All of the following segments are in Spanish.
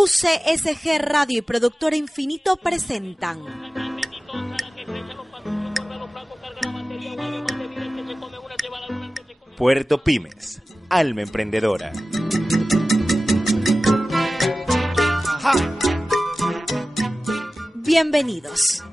UCSG Radio y Productora Infinito presentan Puerto Pymes, alma emprendedora. Bienvenidos.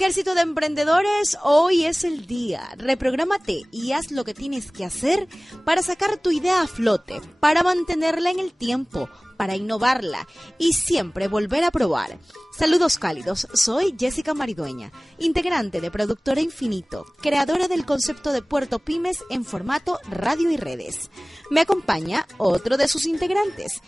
Ejército de Emprendedores, hoy es el día. Reprográmate y haz lo que tienes que hacer para sacar tu idea a flote, para mantenerla en el tiempo, para innovarla y siempre volver a probar. Saludos cálidos, soy Jessica Maridueña, integrante de Productora Infinito, creadora del concepto de Puerto Pymes en formato radio y redes. Me acompaña otro de sus integrantes,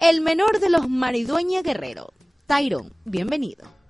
el menor de los Maridueña Guerrero, Tyron. Bienvenido.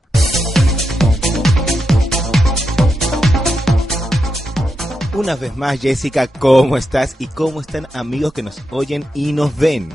Una vez más, Jessica, ¿cómo estás? ¿Y cómo están amigos que nos oyen y nos ven?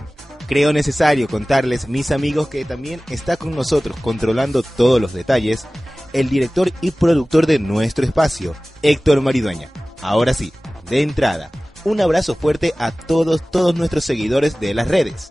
Creo necesario contarles, mis amigos, que también está con nosotros controlando todos los detalles el director y productor de nuestro espacio, Héctor Maridueña. Ahora sí, de entrada, un abrazo fuerte a todos, todos nuestros seguidores de las redes.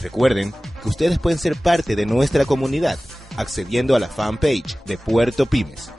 Recuerden que ustedes pueden ser parte de nuestra comunidad accediendo a la fanpage de Puerto Pymes.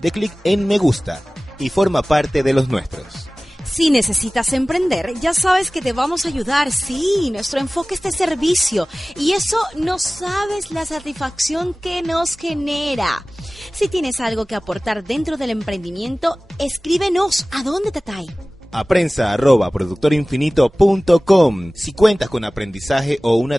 De clic en me gusta y forma parte de los nuestros. Si necesitas emprender, ya sabes que te vamos a ayudar. Sí, nuestro enfoque es de servicio y eso no sabes la satisfacción que nos genera. Si tienes algo que aportar dentro del emprendimiento, escríbenos. ¿A dónde, Tatay? a prensa arroba productorinfinito.com. Si cuentas con aprendizaje o una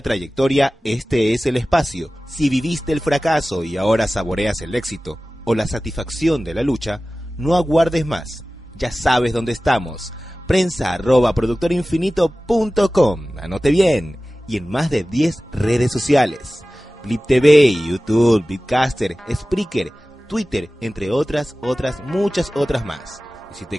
trayectoria, este es el espacio. Si viviste el fracaso y ahora saboreas el éxito o la satisfacción de la lucha, no aguardes más. Ya sabes dónde estamos. Prensa arroba productorinfinito.com. Anote bien. Y en más de 10 redes sociales. Blip TV, YouTube, Bitcaster, Spreaker, Twitter, entre otras, otras, muchas otras más. Y si te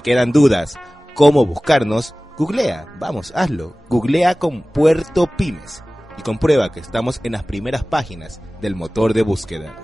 quedan dudas, cómo buscarnos, googlea, vamos, hazlo. Googlea con Puerto Pymes y comprueba que estamos en las primeras páginas del motor de búsqueda.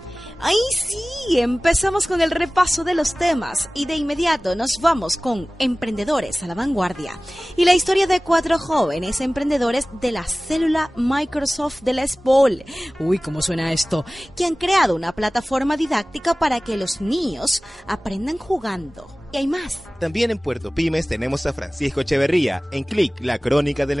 ¡Ay, sí! Empezamos con el repaso de los temas y de inmediato nos vamos con Emprendedores a la Vanguardia y la historia de cuatro jóvenes emprendedores de la célula Microsoft de Les Paul. Uy, ¿cómo suena esto? Que han creado una plataforma didáctica para que los niños aprendan jugando. Y hay más. También en Puerto Pymes tenemos a Francisco Echeverría en Click, la crónica del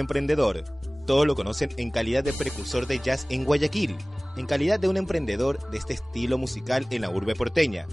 emprendedor. Todos lo conocen en calidad de precursor de jazz en Guayaquil, en calidad de un emprendedor de este estilo musical en la urbe porteña.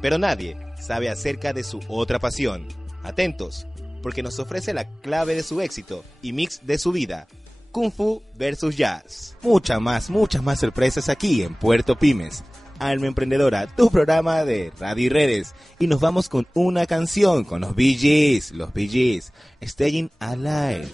Pero nadie sabe acerca de su otra pasión. Atentos, porque nos ofrece la clave de su éxito y mix de su vida. Kung Fu versus Jazz. Muchas más, muchas más sorpresas aquí en Puerto Pymes. Alma Emprendedora, tu programa de radio y redes. Y nos vamos con una canción con los BGs, los BGs, Staying Alive.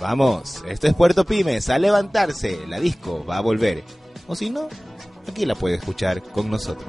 Vamos, esto es Puerto Pymes, a levantarse, la disco va a volver. O si no, aquí la puede escuchar con nosotros.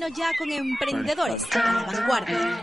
Lleno ya con emprendedores a la vanguardia.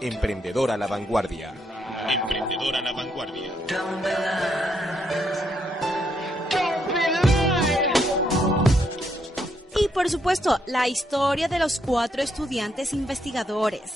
Emprendedor a la vanguardia. Emprendedor a la vanguardia. Y por supuesto, la historia de los cuatro estudiantes investigadores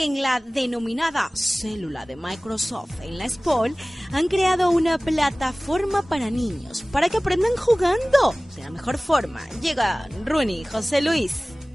que en la denominada célula de Microsoft en la SPOL han creado una plataforma para niños para que aprendan jugando de la mejor forma. Llega Rooney, José Luis.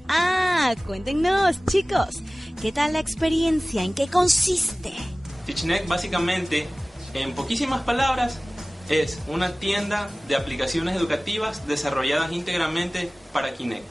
Ah, cuéntenos, chicos, ¿qué tal la experiencia? ¿En qué consiste? TeachNet básicamente, en poquísimas palabras, es una tienda de aplicaciones educativas desarrolladas íntegramente para Kinect.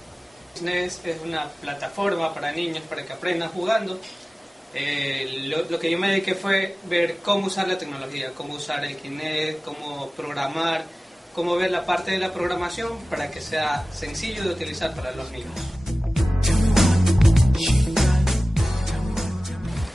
Es una plataforma para niños para que aprendan jugando. Eh, lo, que yo me dediqué fue ver cómo usar la tecnología, cómo usar el Kinect, cómo programar, cómo ver la parte de la programación para que sea sencillo de utilizar para los niños.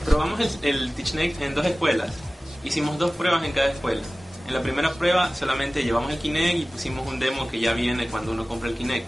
Probamos el, el TeachNet en dos escuelas. Hicimos dos pruebas en cada escuela. En la primera prueba solamente llevamos el Kinect y pusimos un demo que ya viene cuando uno compra el Kinect.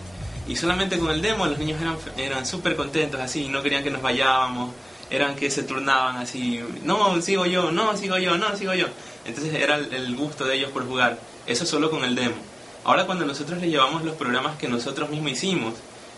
Y solamente con el demo los niños eran eran súper contentos así, no querían que nos vayábamos, eran que se turnaban así, no, sigo yo, no, sigo yo, no, sigo yo. Entonces era el, gusto de ellos por jugar. Eso solo con el demo. Ahora cuando nosotros les llevamos los programas que nosotros mismos hicimos,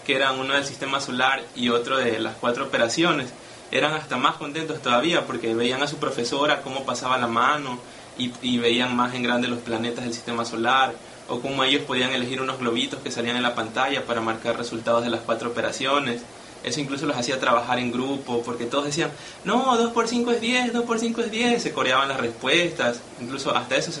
que eran uno del sistema solar y otro de las cuatro operaciones, eran hasta más contentos todavía porque veían a su profesora cómo pasaba la mano y veían más en grande los planetas del sistema solar o cómo ellos podían elegir unos globitos que salían en la pantalla para marcar resultados de las cuatro operaciones. Eso incluso los hacía trabajar en grupo, porque todos decían, no, 2 por 5 es 10, 2 por 5 es 10, se coreaban las respuestas, incluso hasta eso se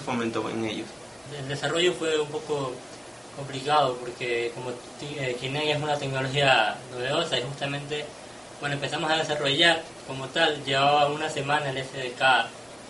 fomentó en ellos. El desarrollo fue un poco complicado porque como eh, Kinect es una tecnología novedosa y justamente bueno empezamos a desarrollar como tal llevaba una semana el SDK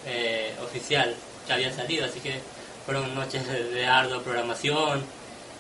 eh, oficial que había salido así que fueron noches de ardua programación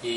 y,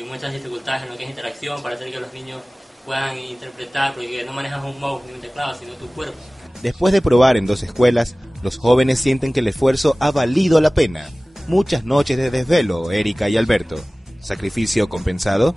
y muchas dificultades en lo que es interacción para hacer que los niños puedan interpretar porque no manejas un mouse ni un teclado sino tu cuerpo Después de probar en dos escuelas, los jóvenes sienten que el esfuerzo ha valido la pena. Muchas noches de desvelo, Erika y Alberto. ¿Sacrificio compensado?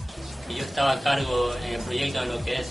yo estaba a cargo en el proyecto de lo que es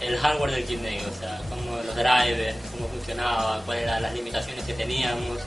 el hardware del Kinect, o sea, cómo los drivers, cómo funcionaba, cuáles eran las limitaciones que teníamos,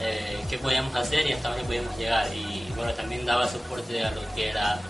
eh, qué podíamos hacer y hasta dónde podíamos llegar. Y bueno, también daba soporte a lo que era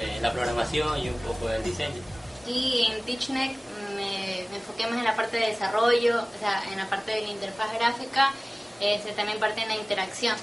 eh, la programación y un poco el diseño. Y en TeachNet me, me enfoqué más en la parte de desarrollo, o sea, en la parte de la interfaz gráfica, este, también parte en la interacción.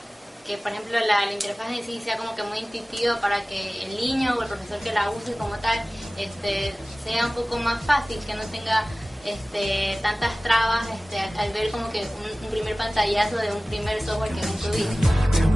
Que por ejemplo la, interfaz en sí sea como que muy intuitiva para que el niño o el profesor que la use como tal este, sea un poco más fácil, que no tenga este, tantas trabas este, al, ver como que un, primer pantallazo de un primer software que va a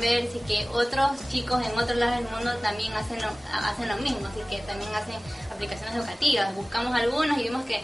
ver si que otros chicos en otros lados del mundo también hacen lo, hacen lo mismo, así que también hacen aplicaciones educativas. Buscamos algunos y vimos que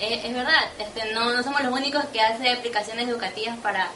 eh, es verdad, este, no, no somos los únicos que hacen aplicaciones educativas para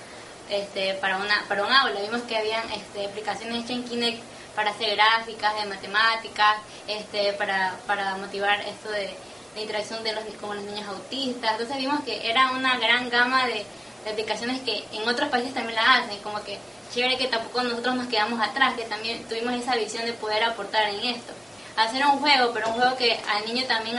este, para una para un aula. Vimos que habían este, aplicaciones hechas en Kinect para hacer gráficas, de matemáticas, este, para, para motivar esto de, de interacción de los, con los niños autistas. Entonces vimos que era una gran gama de, de aplicaciones que en otros países también la hacen, como que chévere que tampoco nosotros nos quedamos atrás, que también tuvimos esa visión de poder aportar en esto. Hacer un juego, pero un juego que al niño también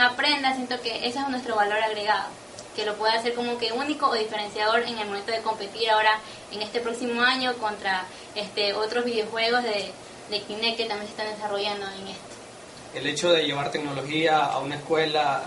aprenda, siento que ese es nuestro valor agregado, que lo puede hacer como que único o diferenciador en el momento de competir ahora en este próximo año contra este otros videojuegos de, de Kinect que también se están desarrollando en esto. El hecho de llevar tecnología a una escuela,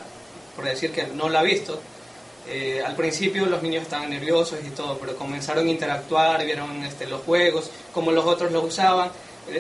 por decir que no la ha visto, eh, al principio los niños estaban nerviosos y todo, pero comenzaron a interactuar, vieron este, los juegos, cómo los otros los usaban,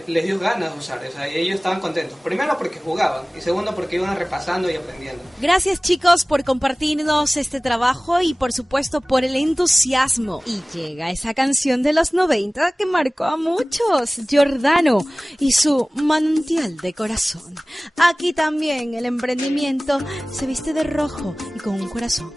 les dio ganas de usar, o sea, ellos estaban contentos. Primero porque jugaban y segundo porque iban repasando y aprendiendo. Gracias chicos por compartirnos este trabajo y por supuesto por el entusiasmo. Y llega esa canción de los 90 que marcó a muchos, Giordano y su manantial de corazón. Aquí también el emprendimiento se viste de rojo y con un corazón.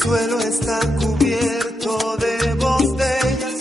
El suelo está cubierto de botellas,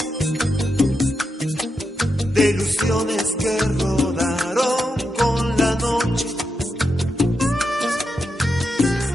de ilusiones que rodaron con la noche.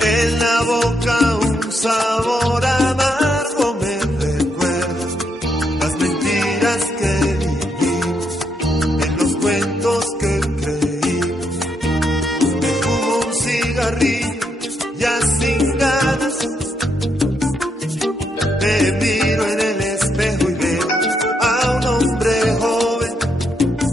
En la boca un sabor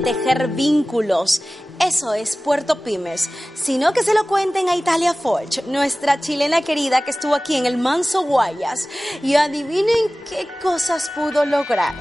tejer vínculos. Eso es Puerto Pymes. Sino que se lo cuenten a Italia Forge, nuestra chilena querida que estuvo aquí en el Manso Guayas. Y adivinen qué cosas pudo lograr.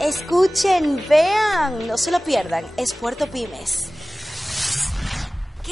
Escuchen, vean, no se lo pierdan. Es Puerto Pymes.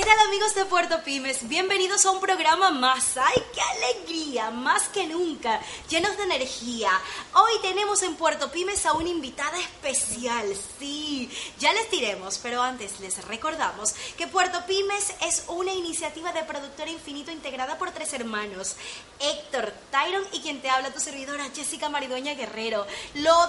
¿Qué tal amigos de Puerto Pymes? Bienvenidos a un programa más. ¡Ay, qué alegría! Más que nunca, llenos de energía. Hoy tenemos en Puerto Pymes a una invitada especial. Sí, ya les diremos, pero antes les recordamos que Puerto Pymes es una iniciativa de productora infinito integrada por tres hermanos. Héctor, Tyron y quien te habla, tu servidora Jessica Maridueña Guerrero. Lo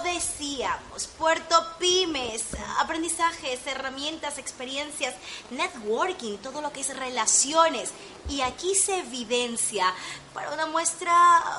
decíamos, Puerto Pymes, aprendizajes, herramientas, experiencias, networking, todo lo que es relaciones. Y aquí se evidencia. Para una muestra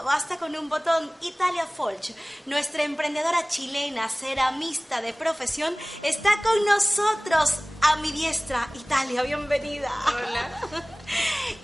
basta con un botón. Italia Folch, nuestra emprendedora chilena, ceramista de profesión, está con nosotros a mi diestra. Italia, bienvenida. Hola.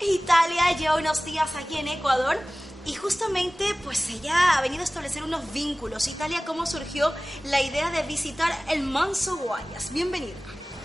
Italia lleva unos días aquí en Ecuador. Y justamente, pues ella ha venido a establecer unos vínculos. Italia, ¿cómo surgió la idea de visitar el Manso Guayas? Bienvenida.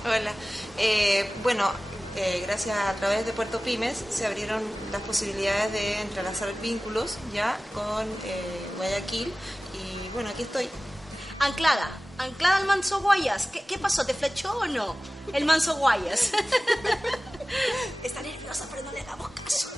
Hola. Eh, bueno, eh, gracias a través de Puerto Pymes se abrieron las posibilidades de entrelazar vínculos ya con eh, Guayaquil y bueno, aquí estoy. Anclada, anclada al Manso Guayas. ¿Qué, qué pasó? ¿Te flechó o no? El Manso Guayas. Está nerviosa, pero no le damos caso.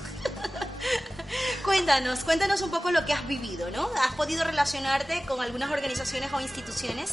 Cuéntanos, cuéntanos un poco lo que has vivido, ¿no? ¿Has podido relacionarte con algunas organizaciones o instituciones?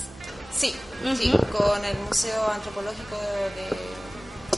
Sí, sí, con el Museo Antropológico de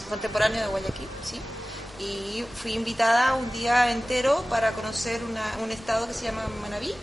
Contemporáneo de Guayaquil, sí. Y fui invitada un día entero para conocer una- un estado que se llama Manabí.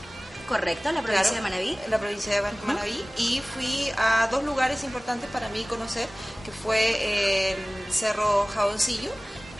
Correcto, la provincia Claro, de Manabí. La provincia de Man- Manabí. Y fui a dos lugares importantes para mí conocer, que fue el Cerro Jaboncillo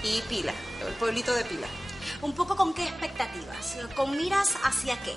y Pila, el pueblito de Pila. Un poco con qué expectativas, con miras hacia qué.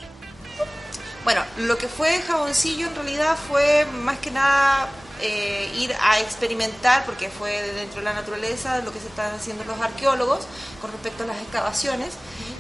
Bueno, lo que fue Jaboncillo en realidad fue más que nada eh, ir a experimentar, porque fue dentro de la naturaleza lo que se están haciendo los arqueólogos con respecto a las excavaciones.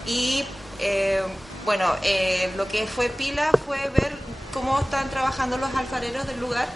Y eh, bueno, eh, lo que fue pila fue ver cómo están trabajando los alfareros del lugar,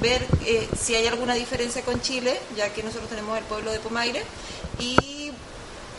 ver si hay alguna diferencia con Chile, ya que nosotros tenemos el pueblo de Pomaire, y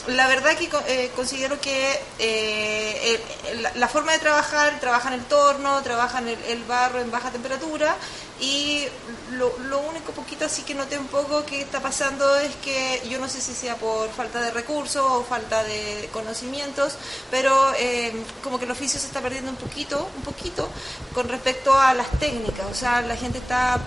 la verdad que co- eh, considero que eh, el- la, la forma de trabajar, trabajan el torno, trabajan el, el barro en baja temperatura y lo, lo único poquito así que noté un poco que está pasando es que yo no sé si sea por falta de recursos o falta de conocimientos, pero eh, como que el oficio se está perdiendo un poquito, un poquito con respecto a las técnicas, o sea, la gente está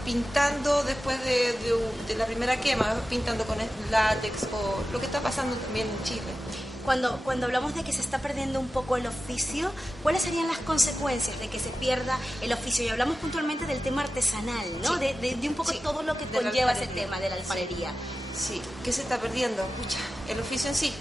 pintando después de, de de la primera quema, pintando con látex o lo que está pasando también en Chile. Cuando, cuando hablamos de que se está perdiendo un poco el oficio, ¿cuáles serían las consecuencias de que se pierda el oficio? Y hablamos puntualmente del tema artesanal, ¿no? Sí. De, de- de un poco Sí, todo lo que de conlleva ese tema de la alfarería. Sí, ¿qué se está perdiendo? Pucha, el oficio en sí.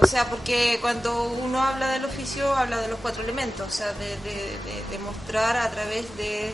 O sea, porque cuando uno habla del oficio, habla de los cuatro elementos, o sea, de, de- de- de mostrar a través de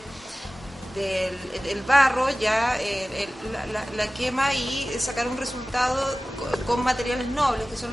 del, barro ya eh, la, la- quema y sacar un resultado co- con materiales nobles que son,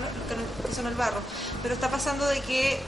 que son el barro. Pero está pasando de que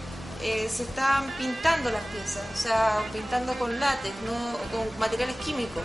eh, se están pintando las piezas, o sea, pintando con látex, no con materiales químicos.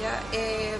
¿ya? Eh,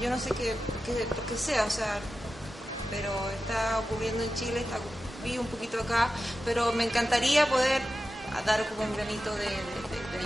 yo no sé qué, qué, qué sea, o sea, pero está ocurriendo en Chile, está, vi un poquito acá, pero me encantaría poder dar como un granito de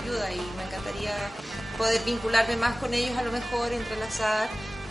ayuda y me encantaría poder vincularme más con ellos, a lo mejor entrelazar,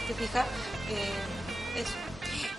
¿te fijas? Eh, eso.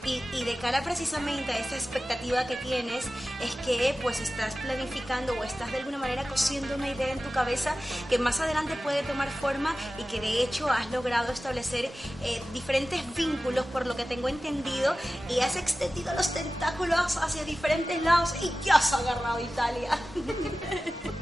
Y, y de cara precisamente a esta expectativa que tienes, es que pues estás planificando o estás de alguna manera cosiendo una idea en tu cabeza que más adelante puede tomar forma y que de hecho has logrado establecer eh, diferentes vínculos por lo que tengo entendido y has extendido los tentáculos hacia diferentes lados y ya has agarrado Italia.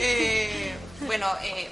Eh, bueno, eh,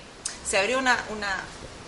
se abrió una, una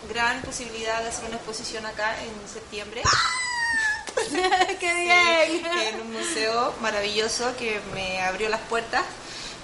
gran posibilidad de hacer una exposición acá en septiembre. ¡Qué bien! Sí, en un museo maravilloso que me abrió las puertas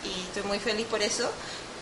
y estoy muy feliz por eso.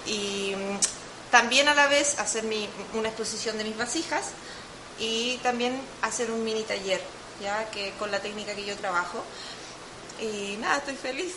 Y mm, también a la vez hacer mi- una exposición de mis vasijas y también hacer un mini taller, ya que con la técnica que yo trabajo. Y nada, estoy feliz.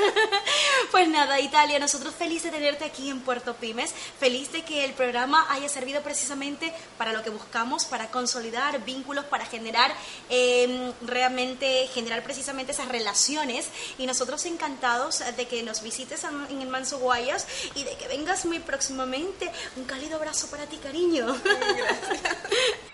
Pues nada, Italia, nosotros felices de tenerte aquí en Puerto Pymes, feliz de que el programa haya servido precisamente para lo que buscamos, para consolidar vínculos, para generar eh, realmente, generar precisamente esas relaciones y nosotros encantados de que nos visites en el Manso Guayas y de que vengas muy próximamente. Un cálido abrazo para ti, cariño.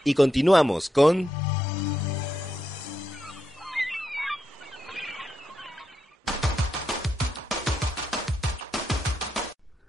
Y continuamos con...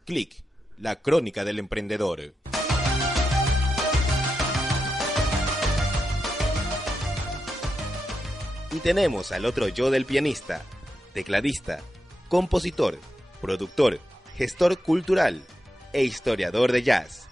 Click, la crónica del emprendedor. Y tenemos al otro yo del pianista, tecladista, compositor, productor, gestor cultural e historiador de jazz.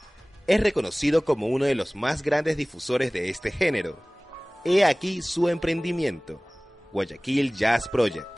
Es reconocido como uno de los más grandes difusores de este género. He aquí su emprendimiento, Guayaquil Jazz Project.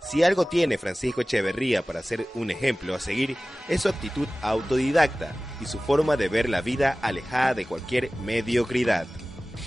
Si algo tiene Francisco Echeverría para ser un ejemplo a seguir, es su actitud autodidacta y su forma de ver la vida alejada de cualquier mediocridad.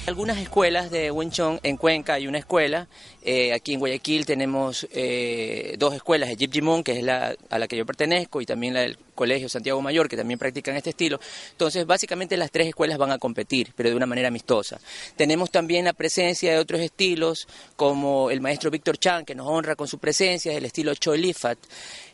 Algunas escuelas de Wing Chun en Cuenca hay una escuela. eh, aquí en Guayaquil tenemos eh, dos escuelas, el Jip Jimón, que es la a la que yo pertenezco, y también la del Colegio Santiago Mayor, que también practican este estilo. Entonces, básicamente las tres escuelas van a competir, pero de una manera amistosa. Tenemos también la presencia de otros estilos, como el maestro Víctor Chan, que nos honra con su presencia, el estilo Choi Lifat.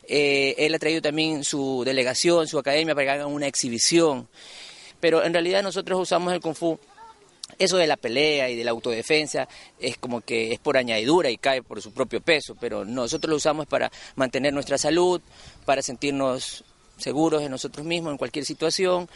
Eh, él ha traído también su delegación, su academia, para que hagan una exhibición. Pero en realidad nosotros usamos el Kung Fu eso de la pelea y de la autodefensa es como que es por añadidura y cae por su propio peso, pero nosotros lo usamos para mantener nuestra salud, para sentirnos seguros de nosotros mismos en cualquier situación,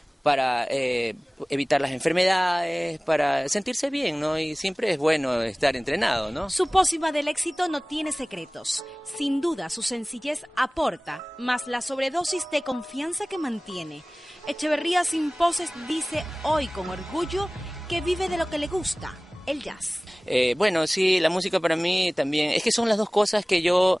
para eh, evitar las enfermedades, para sentirse bien, ¿no? Y siempre es bueno estar entrenado, ¿no? Su pócima del éxito no tiene secretos. Sin duda, su sencillez aporta, más la sobredosis de confianza que mantiene. Echeverría sin poses dice hoy con orgullo que vive de lo que le gusta, el jazz. Eh, bueno, sí, la música para mí también, es que son las dos cosas que yo,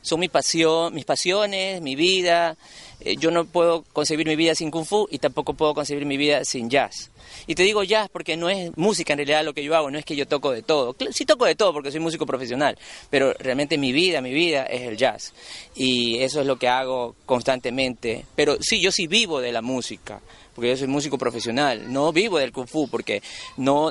son mi pasión, mis pasiones, mi vida, eh, yo no puedo concebir mi vida sin kung fu y tampoco puedo concebir mi vida sin jazz. Y te digo jazz porque no es música en realidad lo que yo hago, no es que yo toco de todo. Sí toco de todo porque soy músico profesional, pero realmente mi vida, mi vida es el jazz. Y eso es lo que hago constantemente. Pero sí, yo sí vivo de la música, porque yo soy músico profesional. No vivo del kung fu porque no,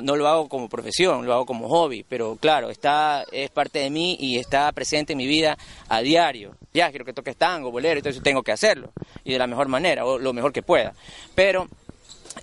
no lo hago como profesión, lo hago como hobby. Pero claro, está, es parte de mí y está presente en mi vida a diario. Ya, quiero que toques tango, bolero, entonces tengo que hacerlo. Y de la mejor manera, o lo mejor que pueda. Pero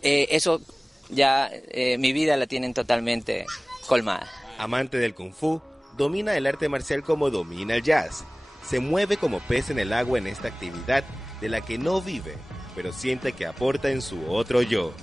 eh, eso ya eh, mi vida la tienen totalmente colmada. Amante del kung fu, domina el arte marcial como domina el jazz. Se mueve como pez en el agua en esta actividad de la que no vive, pero siente que aporta en su otro yo.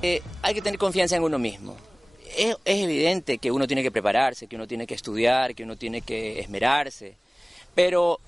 Eh, hay que tener confianza en uno mismo. Es, es evidente que uno tiene que prepararse, que uno tiene que estudiar, que uno tiene que esmerarse, pero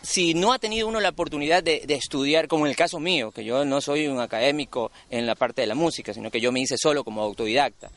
si no ha tenido uno la oportunidad de, de estudiar, como en el caso mío, que yo no soy un académico en la parte de la música, sino que yo me hice solo como autodidacta.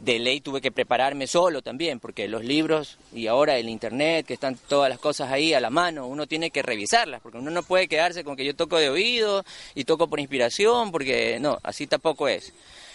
De ley tuve que prepararme solo también, porque los libros y ahora el internet, que están todas las cosas ahí a la mano, uno tiene que revisarlas, porque uno no puede quedarse con que yo toco de oído y toco por inspiración, porque no, así tampoco es.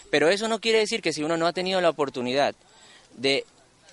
Pero eso no quiere decir que si uno no ha tenido la oportunidad de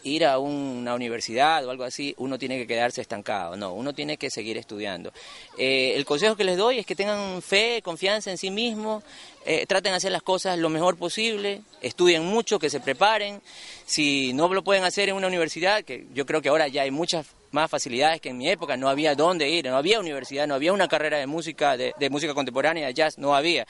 ir a una universidad o algo así, uno tiene que quedarse estancado. No, uno tiene que seguir estudiando. Eh, el consejo que les doy es que tengan fe, confianza en sí mismos, eh, traten de hacer las cosas lo mejor posible, estudien mucho, que se preparen. Si no lo pueden hacer en una universidad, que yo creo que ahora ya hay muchas más facilidades que en mi época, no había dónde ir, no había universidad, no había una carrera de música, de, de música contemporánea, jazz, no había.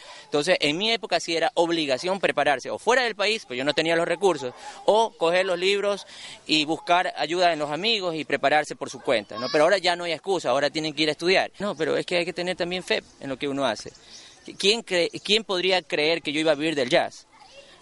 Entonces, en mi época sí era obligación prepararse, o fuera del país, pues yo no tenía los recursos, o coger los libros y buscar ayuda en los amigos y prepararse por su cuenta, ¿no? Pero ahora ya no hay excusa, ahora tienen que ir a estudiar. No, pero es que hay que tener también fe en lo que uno hace. ¿Quién, quién podría creer que yo iba a vivir del jazz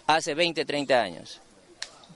hace 20, 30 años?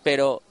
Pero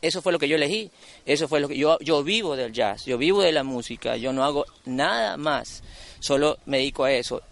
eso fue lo que yo elegí, eso fue lo que yo yo vivo del jazz, yo vivo de la música, yo no hago nada más, solo me dedico a eso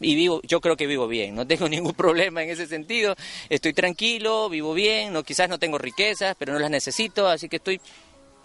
y vivo, yo creo que vivo bien, no tengo ningún problema en ese sentido, estoy tranquilo, vivo bien, no quizás no tengo riquezas, pero no las necesito, así que estoy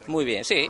muy bien, sí.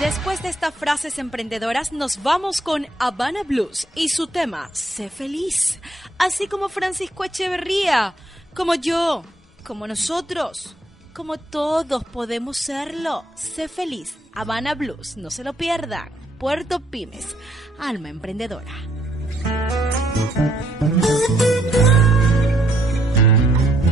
Después de estas frases emprendedoras, nos vamos con Habana Blues y su tema, Sé feliz. Así como Francisco Echeverría, como yo, como nosotros, como todos podemos serlo. Sé feliz. Habana Blues, no se lo pierdan. Puerto Pymes, alma emprendedora.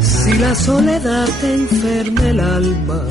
Si la soledad te enferma el alma,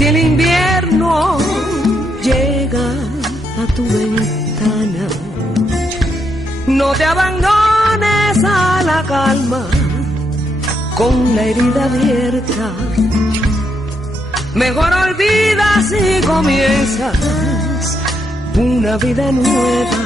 si el invierno llega a tu ventana, no te abandones a la calma con la herida abierta. Mejor olvidas y comienzas una vida nueva.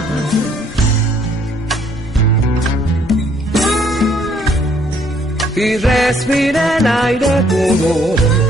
y respira el aire puro.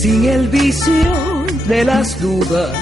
Sin el vicio de las dudas,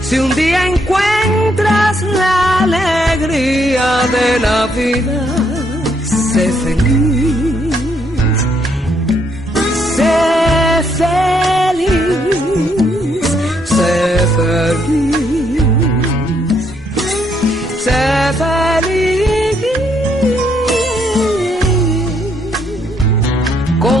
si un día encuentras la alegría de la vida, sé feliz,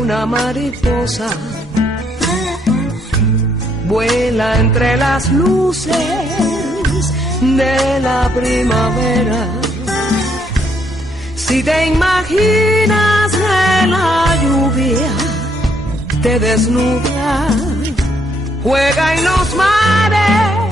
una mariposa. Vuela entre las luces de la primavera. Si te imaginas que la lluvia te desnuda, juega en los mares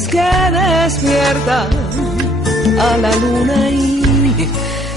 que despierta a la luna y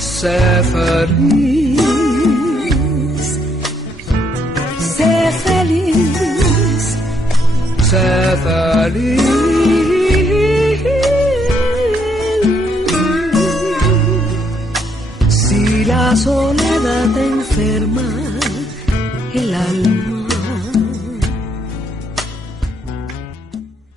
sé feliz, Si la soledad te enferma el alma.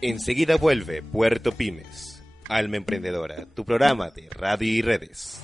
Enseguida vuelve Puerto Pymes, Alma Emprendedora, tu programa de radio y redes.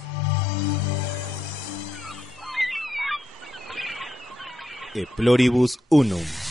Eploribus Unum.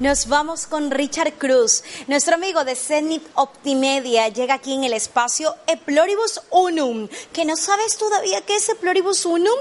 Nos vamos con Richard Cruz. Nuestro amigo de Zenith Optimedia llega aquí en el espacio Eploribus Unum. ¿Que no sabes todavía qué es Eploribus Unum?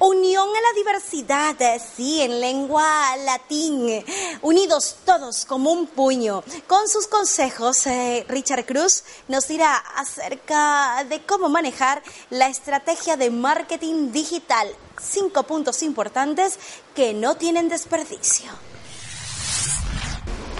Unión en la diversidad, sí, en lengua latín. Unidos todos como un puño. Con sus consejos, eh, Richard Cruz nos dirá acerca de cómo manejar la estrategia de marketing digital. Cinco puntos importantes que no tienen desperdicio.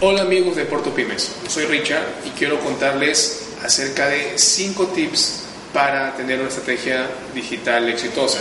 Hola amigos de Porto Pymes, soy Richard y quiero contarles acerca de 5 tips para tener una estrategia digital exitosa.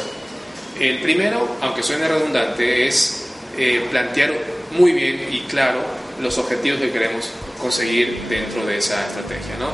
El primero, aunque suene redundante, es eh, plantear muy bien y claro los objetivos que queremos conseguir dentro de esa estrategia. ¿no?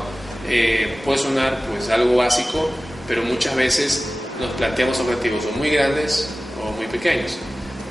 Eh, puede sonar pues algo básico, pero muchas veces nos planteamos objetivos o muy grandes o muy pequeños.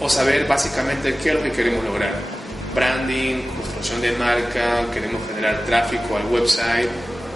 O saber básicamente qué es lo que queremos lograr. Branding, construcción de marca, queremos generar tráfico al website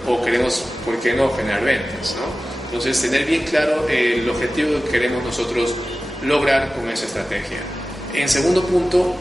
o queremos, ¿por qué no?, generar ventas. ¿no? Entonces, tener bien claro el objetivo que queremos nosotros lograr con esa estrategia. En segundo punto,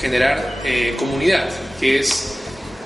generar eh, comunidad, que es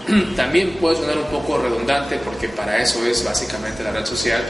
también puede sonar un poco redundante porque para eso es básicamente la red social,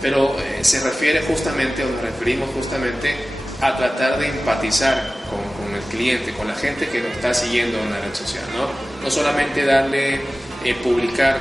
pero eh, se refiere justamente o nos referimos justamente a tratar de empatizar con, el cliente, con la gente que nos está siguiendo en la red social, ¿no? No solamente darle, eh, publicar,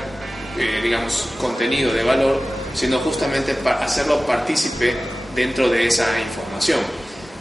eh, digamos, contenido de valor, sino justamente para hacerlo partícipe dentro de esa información.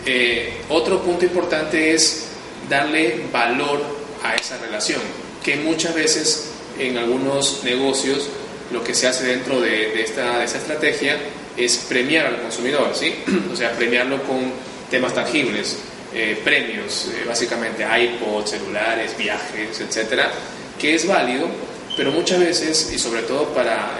Eh, otro punto importante es darle valor a esa relación, que muchas veces en algunos negocios lo que se hace dentro de, de, esta, de esta estrategia es premiar al consumidor, ¿sí? O sea, premiarlo con temas tangibles, eh, premios, eh, básicamente iPods, celulares, viajes, etcétera, que es válido, pero muchas veces, y sobre todo para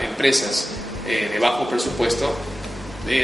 empresas eh, de bajo presupuesto,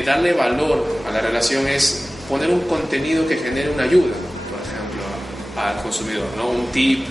darle valor a la relación es poner un contenido que genere una ayuda, por ejemplo, al consumidor, ¿no? Un tip,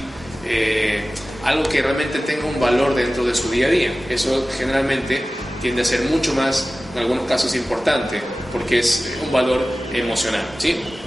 algo que realmente tenga un valor dentro de su día a día. Eso generalmente tiende a ser mucho más, en algunos casos, importante, porque es un valor emocional. ¿sí?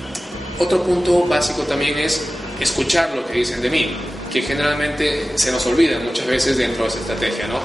Otro punto básico también es escuchar lo que dicen de mí, que generalmente se nos olvida muchas veces dentro de esa estrategia. ¿no?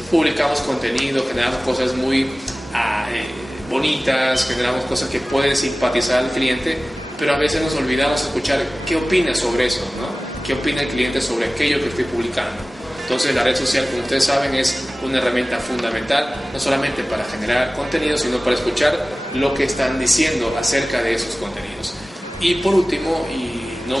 Publicamos contenido, generamos cosas muy ah, eh, bonitas, generamos cosas que pueden simpatizar al cliente, pero a veces nos olvidamos escuchar qué opina sobre eso, ¿no? qué opina el cliente sobre aquello que estoy publicando. Entonces la red social, como ustedes saben, es una herramienta fundamental, no solamente para generar contenido, sino para escuchar lo que están diciendo acerca de esos contenidos. Y por último, y no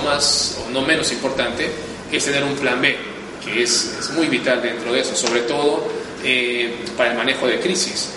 más o no menos importante, es tener un plan B, que es, es muy vital dentro de eso, sobre todo eh, para el manejo de crisis.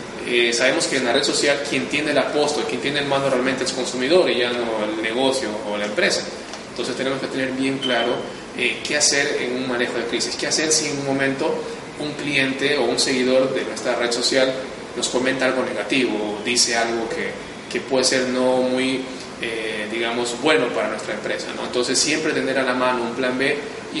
Eh, sabemos que en la red social quien tiene el aposto, quien tiene el mando realmente es el consumidor y ya no el negocio o la empresa. Entonces tenemos que tener bien claro eh, qué hacer en un manejo de crisis, qué hacer si en un momento un cliente o un seguidor de nuestra red social nos comenta algo negativo o dice algo que, que puede ser no muy, eh, digamos, bueno para nuestra empresa. Entonces siempre tener a la mano un plan B y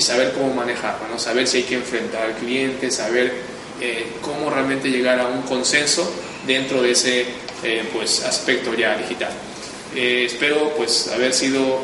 saber cómo manejarlo, saber si hay que enfrentar al cliente, saber eh, cómo realmente llegar a un consenso dentro de ese pues, aspecto ya digital. espero pues haber sido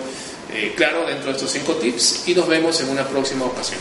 eh, claro dentro de estos cinco tips y nos vemos en una próxima ocasión.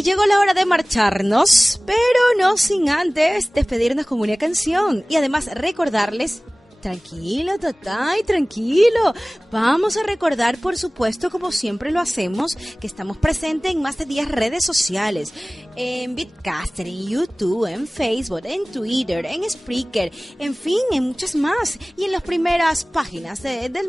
Y llegó la hora de marcharnos, pero no sin antes despedirnos con una canción y además recordarles Tranquilo, Tatay, tranquilo. Vamos a recordar, por supuesto, como siempre lo hacemos, que estamos presentes en más de 10 redes sociales. En Bitcaster, en YouTube, en Facebook, en Twitter, en Spreaker, en fin, en muchas más. Y en las primeras páginas de- del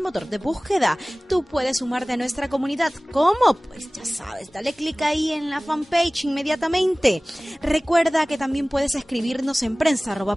motor de búsqueda. Tú puedes sumarte a nuestra comunidad. ¿Cómo? Pues ya sabes, dale clic ahí en la fanpage inmediatamente. Recuerda que también puedes escribirnos en prensa arroba.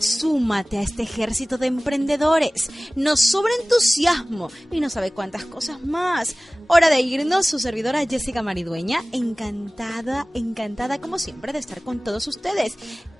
Súmate a este ejército de emprendedores. Nos sobra entusiasmo y no sabe cuántas cosas más. Hora de irnos, su servidora Jessica Maridueña, encantada, encantada como siempre de estar con todos ustedes.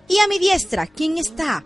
Y a mi diestra, ¿quién está?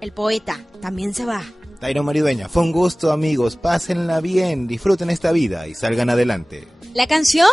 El poeta también se va. Tyron Maridueña, fue un gusto amigos, pásenla bien, disfruten esta vida y salgan adelante. La canción,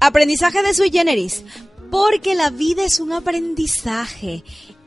aprendizaje de sui generis, porque la vida es un aprendizaje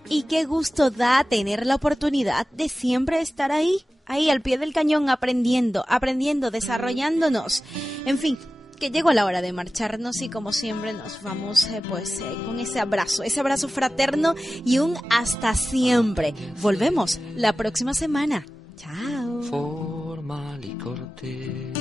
y qué gusto da tener la oportunidad de siempre estar ahí, ahí al pie del cañón aprendiendo, aprendiendo, desarrollándonos. En fin, que llegó la hora de marcharnos y como siempre nos vamos eh, pues eh, con ese abrazo, ese abrazo fraterno y un hasta siempre. Volvemos la próxima semana. Chao. formal y corté,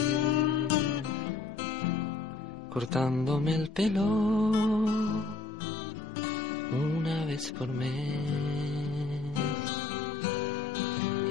cortándome el pelo una vez por mes.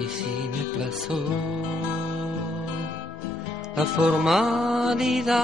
Y si me plazó la formalidad,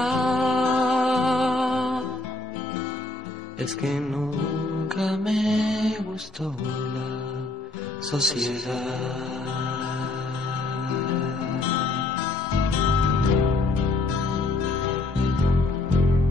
es que nunca me gustó la sociedad.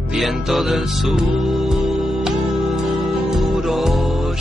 Viento del sur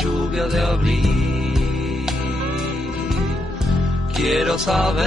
lluvia de abril, quiero saber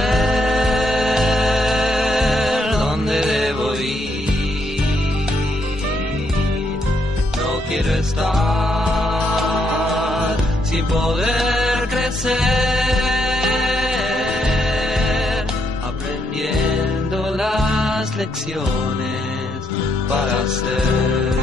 dónde debo ir. No quiero estar sin poder crecer, aprendiendo las lecciones para ser.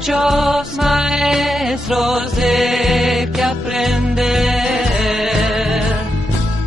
Muchos maestros de que aprender.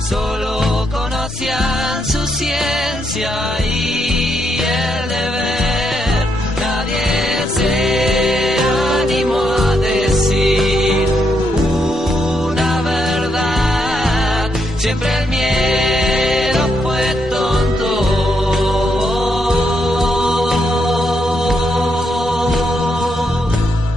Solo conocían su ciencia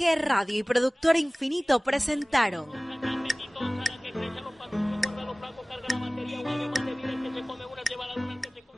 Radio y Productor Infinito presentaron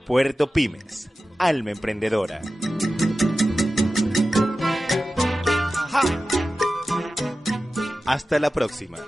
Puerto Pymes, alma emprendedora. Hasta la próxima.